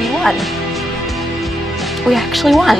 We won. We actually won.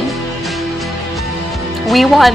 We won.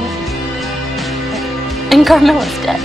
And Carmilla's dead.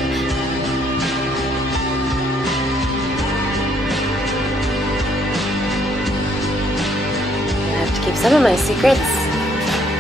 I have to keep some of my secrets.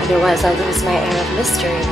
Otherwise, I'll lose my air of mystery.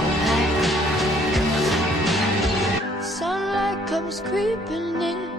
Sunlight comes creeping in,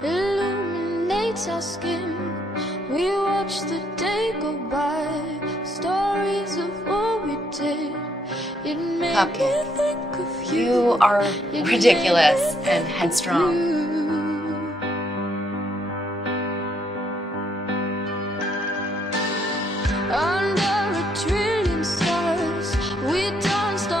illuminates our skin. We made me think of you.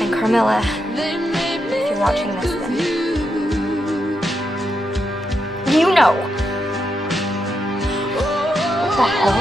And Carmilla, They if you're watching this, then you. What the hell?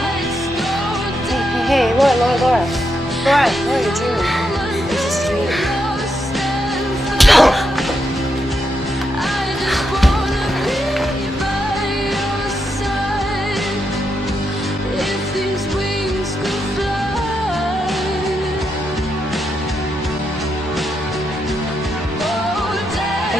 Hey, hey, hey, Laura, Laura, Laura. Laura, Laura, you're dreaming.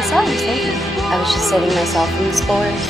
Saving. I was just saving myself from the spores.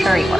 Sure you were.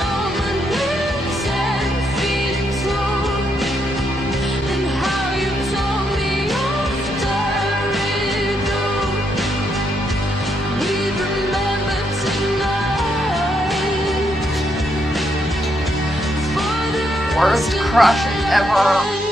Worst crush ever.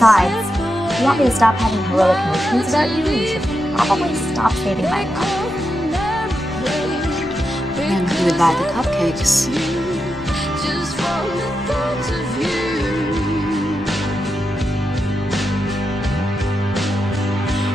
Besides, if you want me to stop having heroic emotions about you, you should probably stop saving my life. And who would buy the cupcakes? Just from the thoughts of you.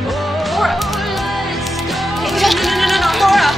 Laura! No, no, no, no, Laura!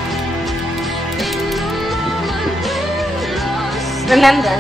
Remember,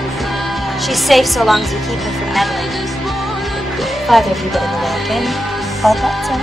she's safe so long as you keep her from meddling. In the way again, all that off.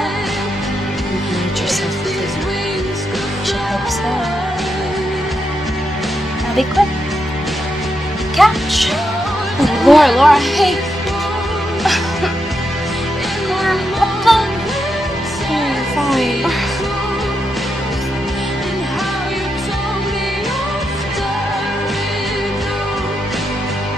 You've made yourself clear. I should hope so. Now be quick. Catch! Laura, Laura, hey!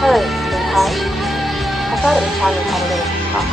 Hello, hi. I thought it was time we had a little talk.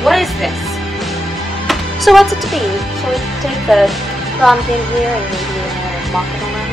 What is this? So what's it to be? Shall we take the prompt in here and maybe uh, walk it around?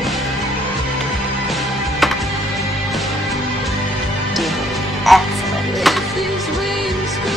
Excellent.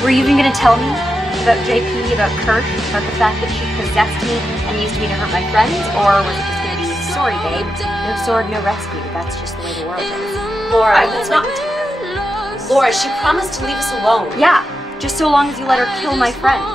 Were you even gonna tell me about JP, about Kirsch, about the fact that she possessed me and used me to hurt my friends, or was it just sorry, babe? No sword, no rescue. That's just the way the world is. Laura, I that's not. Laura, she promised to leave us alone. Yeah, just so long as you let her kill my friends.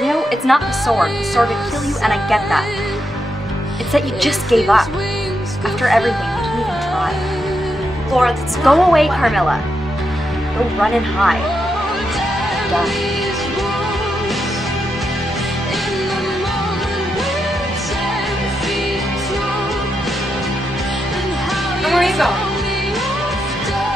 You know, it's not the sword. The sword would kill you, and I get that. It's that you just gave up. After everything, you didn't even try. Laura, that's. Go away, Carmilla. Go run and hide. Done.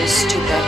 Do something really stupid.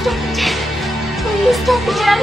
Stop the dead. Please stop the dead.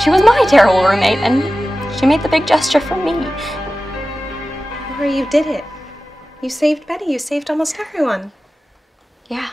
She was my terrible roommate, and she made the big gesture for me. Laura, you did it. You saved Betty. You saved almost everyone. Yeah.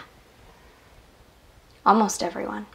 Almost everyone.